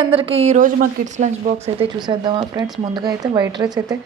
అందరికీ ఈరోజు మా కిడ్స్ లంచ్ బాక్స్ అయితే చూసేద్దామా ఫ్రెండ్స్. ముందుగా అయితే వైట్ రైస్ అయితే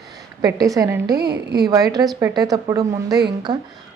పెట్టేశానండి. ఈ వైట్ రైస్ పెట్టేటప్పుడు ముందే ఇంకా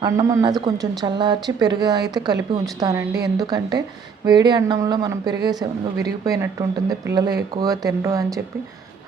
అన్నం అన్నది కొంచెం చల్లార్చి పెరుగు అయితే కలిపి ఉంచుతానండి. ఎందుకంటే వేడి అన్నంలో మనం పెరిగేసేమో విరిగిపోయినట్టు ఉంటుంది పిల్లలు ఎక్కువగా తినరు అని చెప్పి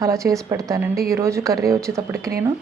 అలా చేసి పెడతానండి. ఈరోజు కర్రీ వచ్చేటప్పటికి నేను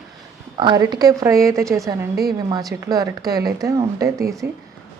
అరటికాయ ఫ్రై అయితే చేశానండి. ఇవి మా చెట్లు అరటికాయలు అయితే ఉంటే తీసి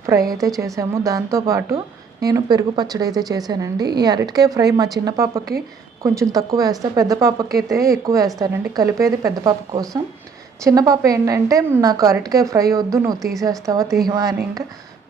ఫ్రై అయితే చేసాము దాంతోపాటు నేను పెరుగు పచ్చడి అయితే చేశానండి. ఈ అరటికాయ ఫ్రై మా చిన్న పాపకి కొంచెం తక్కువ వేస్తా పెద్ద పాపకి అయితే ఎక్కువ వేస్తానండి. కలిపేది పెద్ద పాప కోసం. చిన్న పాప ఏంటంటే నాకు అరటికాయ ఫ్రై వద్దు నువ్వు తీసేస్తావా తీయవా అని ఇంకా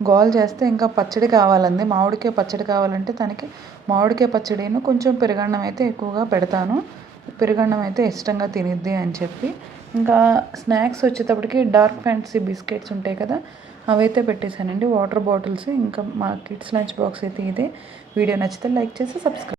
గోల్ చేస్తే ఇంకా పచ్చడి కావాలండి మామిడికాయ పచ్చడి కావాలంటే తనకి మామిడికాయ పచ్చడిను కొంచెం పెరుగన్నం అయితే ఎక్కువగా పెడతాను. పెరుగన్నం అయితే ఇష్టంగా తినిద్ది అని చెప్పి. ఇంకా స్నాక్స్ వచ్చేటప్పటికి డార్క్ ఫ్యాంటసీ బిస్కెట్స్ ఉంటాయి కదా అవైతే పెట్టేశానండి. వాటర్ బాటిల్స్ ఇంకా మా కిడ్స్ లంచ్ బాక్స్ అయితే ఇదే. వీడియో నచ్చితే లైక్ చేసి సబ్స్క్రైబ్